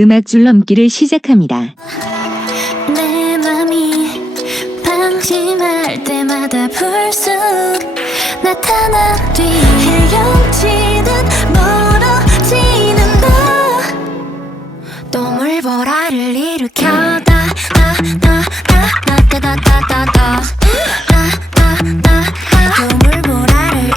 음악 줄넘기를 시작합니다. 내 맘이 방심할 때마다 불쑥 나타나 뒤 헤엄치듯 멀어지는 너또 물보라를 일으켜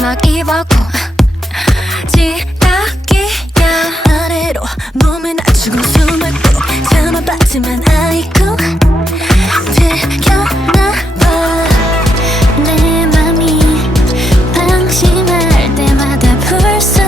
막 입었고 지각이야. 아래로 몸을 낮추고 숨을 꼭 참아봤지만 아이고 들켜나봐. 내 맘이 방심할 때마다 불쑥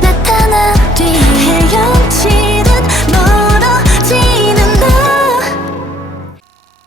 나타나 뒤 헤엄치듯 멀어지는 너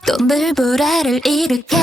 또 물보라를 일으켜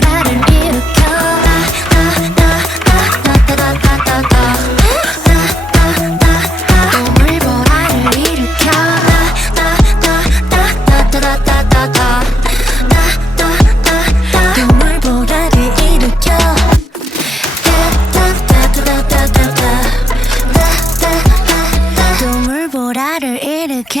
보라를 일으켜